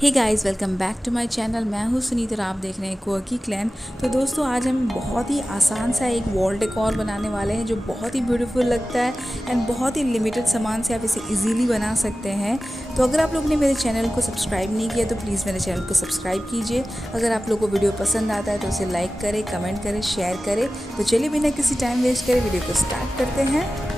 Hey guys welcome back to my channel मैं हूँ सुनीत और आप देख रहे हैं कोकी क्लैन तो दोस्तों, आज हम बहुत ही आसान सा एक वॉल डेकोर बनाने वाले हैं जो बहुत ही ब्यूटीफुल लगता है एंड बहुत ही लिमिटेड सामान से आप इसे इजीली बना सकते हैं. तो अगर आप लोग ने मेरे चैनल को सब्सक्राइब नहीं किया तो प्लीज़ मेरे चैनल को सब्सक्राइब कीजिए. अगर आप लोग को वीडियो पसंद आता है तो उसे लाइक करें कमेंट करें शेयर करें. तो चलिए बिना किसी टाइम वेस्ट करें वीडियो को स्टार्ट करते हैं.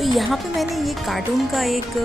तो यहाँ पे मैंने ये कार्टून का एक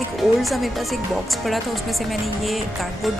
एक ओल्ड सा मेरे पास एक बॉक्स पड़ा था उसमें से मैंने ये कार्डबोर्ड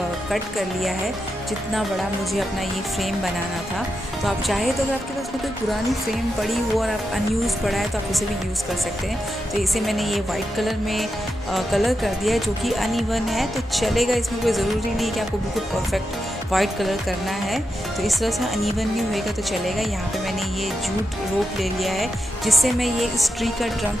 कट कर लिया है जितना बड़ा मुझे अपना ये फ्रेम बनाना था। तो आप चाहे तो अगर आपके पास में कोई पुरानी फ्रेम पड़ी हो और आप अनयूज़ पड़ा है तो आप इसे भी यूज़ कर सकते हैं। तो इसे मैंने ये वाइट कलर में आ, कलर कर दिया है जो कि अनइवन है तो चलेगा इसमें कोई ज़रूरी नहीं कि आपको बिल्कुल परफेक्ट वाइट कलर करना है तो इस तरह से अनइवन भी होएगा तो चलेगा। यहाँ पे मैंने ये जूट रोप ले लिया है, जिससे मैं ये इस ट्री का ट्रंक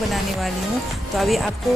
बनाने वाली हूँ। तो अभी आपको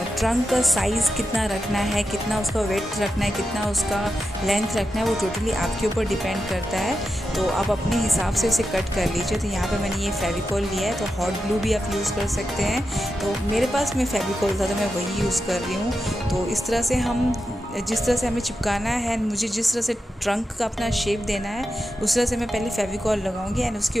ट्रंक का साइज़ कितना रखना है, कितना उसका वेट रखना है, कितना उसका लेंथ रखना है, वो टोटली आपके ऊपर डिपेंड करता है। तो आप अपने हिसाब से उसे कट कर लीजिए। तो यहाँ पे मैंने ये फेविकॉल लिया है तो हॉट ग्लू भी आप यूज़ कर सकते हैं। तो मेरे पास में फेविकॉल था तो मैं वही यूज़ कर रही हूँ। तो इस तरह से हम, जिस तरह से हमें चिपकाना है एंड मुझे जिस तरह से ट्रंक का अपना शेप देना है, उस तरह से मैं पहले फेविकॉल लगाऊँगी एंड उसके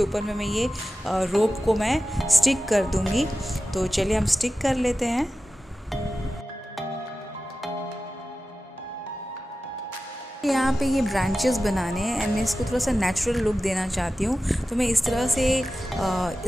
ऊपर में मैं ये रोप को मैं स्टिक कर दूँगी। तो चलिए हम स्टिक कर लेते हैं। यहाँ पे ये ब्रांचेस बनाने हैं एंड मैं इसको थोड़ा सा नेचुरल लुक देना चाहती हूँ। तो मैं इस तरह से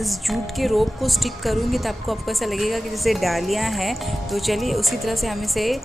इस जूट के रोप को स्टिक करूँगी तो आपको आपको ऐसा लगेगा कि जैसे डालियाँ हैं। तो चलिए उसी तरह से हम इसे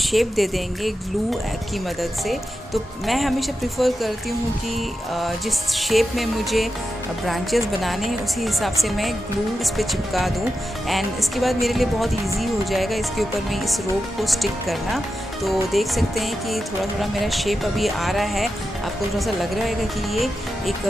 शेप दे देंगे ग्लू की मदद से। तो मैं हमेशा प्रिफर करती हूँ कि जिस शेप में मुझे ब्रांचेस बनाने हैं उसी हिसाब से मैं ग्लू इस पर चिपका दूँ। एंड इसके बाद मेरे लिए बहुत ईजी हो जाएगा इसके ऊपर मैं इस रोप को स्टिक करना। तो देख सकते हैं कि थोड़ा थोड़ा मेरा शेप अभी आ रहा है। आपको थोड़ा सा लग रहा होगा कि ये एक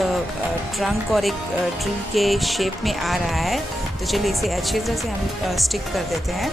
ट्रंक और एक ट्री के शेप में आ रहा है। तो चलिए इसे अच्छी तरह से हम स्टिक कर देते हैं।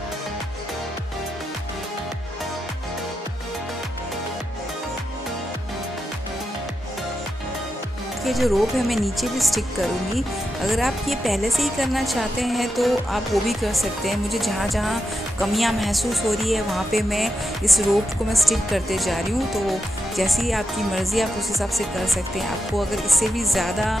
ये जो रोप है, मैं नीचे भी स्टिक करूँगी। अगर आप ये पहले से ही करना चाहते हैं तो आप वो भी कर सकते हैं। मुझे जहाँ जहाँ कमियाँ महसूस हो रही है, वहाँ पे मैं इस रोप को मैं स्टिक करते जा रही हूँ। तो जैसी आपकी मर्ज़ी, आप उस हिसाब से कर सकते हैं। आपको अगर इससे भी ज़्यादा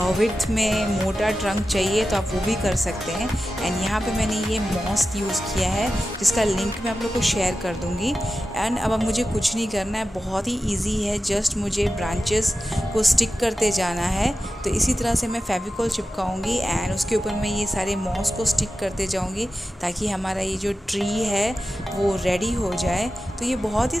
विथ में मोटा ट्रंक चाहिए तो आप वो भी कर सकते हैं। एंड यहाँ पे मैंने ये मॉस्क यूज़ किया है, जिसका लिंक मैं आप लोग को शेयर कर दूँगी। एंड अब अब मुझे कुछ नहीं करना है, बहुत ही ईजी है। जस्ट मुझे ब्रांचेस को स्टिक करते जाना है। तो इसी तरह से मैं फेविकॉल चिपकाऊँगी एंड उसके ऊपर मैं ये सारे मॉस को स्टिक करते जाऊँगी ताकि हमारा ये जो ट्री है वो रेडी हो जाए। तो ये बहुत ही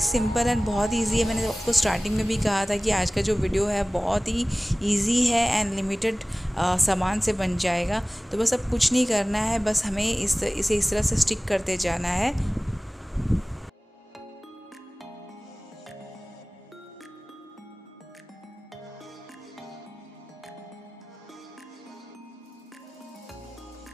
सिंपल एंड बहुत ईजी है। मैंने आपको स्टार्टिंग में भी कहा था कि आज का जो वीडियो है बहुत ही ईजी है एंड लिमिटेड सामान से बन जाएगा। तो बस अब कुछ नहीं करना है। बस हमें इस, इसे इस तरह से स्टिक करते जाना है।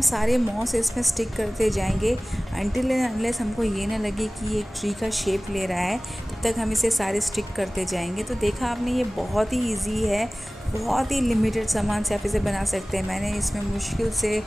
हम सारे मॉस इसमें स्टिक करते जाएँगे। अनटिल अनलेस हमको ये ना लगे कि ये ट्री का शेप ले रहा है तब तक हम इसे सारे स्टिक करते जाएँगे। तो देखा आपने ये बहुत ही इजी है बहुत ही लिमिटेड सामान से आप इसे बना सकते हैं। मैंने इसमें मुश्किल से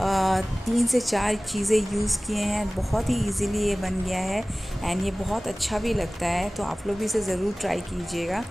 आ, तीन से चार चीज़ें यूज़ किए हैं बहुत ही इजीली ये बन गया है। एंड ये बहुत अच्छा भी लगता है तो आप लोग भी इसे ज़रूर ट्राई कीजिएगा।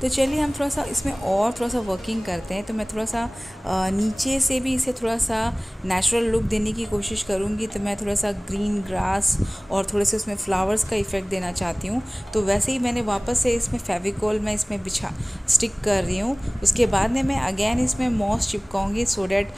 तो चलिए हम थोड़ा सा इसमें और थोड़ा सा वर्किंग करते हैं। तो मैं थोड़ा सा नीचे से भी इसे थोड़ा सा नेचुरल लुक देने की कोशिश करूँगी। तो मैं थोड़ा सा ग्रीन ग्रास और थोड़े से उसमें फ्लावर्स का इफ़ेक्ट देना चाहती हूँ। तो वैसे ही मैंने वापस से इसमें फेविकोल मैं इसमें बिछा स्टिक कर रही हूँ। उसके बाद में मैं अगेन इसमें मॉस चिपकाऊँगी सो डैट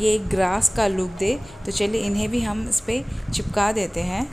ये ग्रास का लुक दे। तो चलिए इन्हें भी हम इस पर चिपका देते हैं।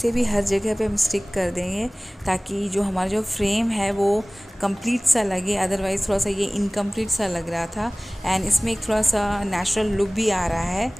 इसे भी हर जगह पे हम स्टिक कर देंगे, ताकि जो हमारा जो फ्रेम है वो कंप्लीट सा लगे। अदरवाइज़ थोड़ा सा ये इनकम्प्लीट सा लग रहा था। एंड इसमें एक थोड़ा सा नेचुरल लुक भी आ रहा है।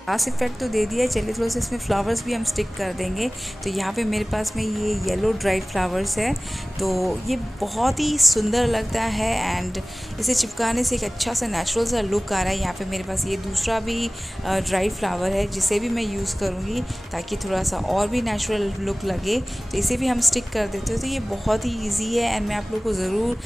ग्लास इफ़ेक्ट तो दे दिया है चलिए थोड़ा सा इसमें फ्लावर्स भी हम स्टिक कर देंगे। तो यहाँ पे मेरे पास में ये येलो ड्राइड फ्लावर्स है। तो ये बहुत ही सुंदर लगता है एंड इसे चिपकाने से एक अच्छा सा नेचुरल सा लुक आ रहा है। यहाँ पे मेरे पास ये दूसरा भी ड्राइड फ्लावर है, जिसे भी मैं यूज़ करूँगी ताकि थोड़ा सा और भी नेचुरल लुक लगे। तो इसे भी हम स्टिक कर देते हो। तो ये बहुत ही ईजी है एंड मैं आप लोग को ज़रूर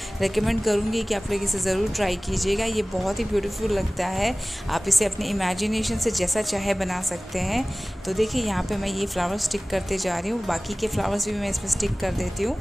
रिकमेंड करूँगी कि आप लोग इसे ज़रूर ट्राई कीजिएगा। ये बहुत ही ब्यूटीफुल लगता है। आप इसे अपने इमेजिनेशन से जैसा चाहे बना सकते हैं। तो देखिए, यहाँ पे मैं ये फ्लावर्स स्टिक करते जा रही हूँ। बाकी के फ्लावर्स भी मैं इसमें स्टिक कर देती हूँ।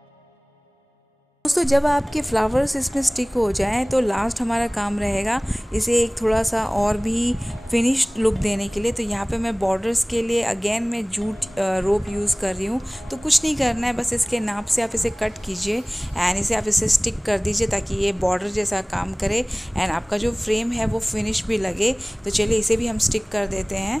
दोस्तों, जब आपके फ्लावर्स इसमें स्टिक हो जाएँ तो लास्ट हमारा काम रहेगा इसे एक थोड़ा सा और भी फिनिश्ड लुक देने के लिए। तो यहाँ पे मैं बॉर्डर्स के लिए अगेन मैं जूट रोप यूज़ कर रही हूँ। तो कुछ नहीं करना है, बस इसके नाप से आप इसे कट कीजिए एंड इसे आप इसे स्टिक कर दीजिए ताकि ये बॉर्डर जैसा काम करे एंड आपका जो फ्रेम है वो फिनिश भी लगे। तो चलिए, इसे भी हम स्टिक कर देते हैं।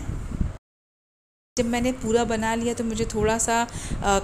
जब मैंने पूरा बना लिया तो मुझे थोड़ा सा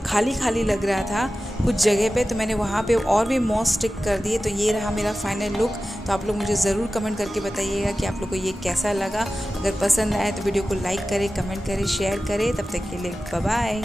खाली खाली लग रहा था कुछ जगह पे तो मैंने वहाँ पे और भी मॉस स्टिक कर दिए तो ये रहा मेरा फाइनल लुक तो आप लोग मुझे ज़रूर कमेंट करके बताइएगा कि आप लोग को ये कैसा लगा। अगर पसंद आए तो वीडियो को लाइक करें कमेंट करें शेयर करें। तब तक के लिए बाय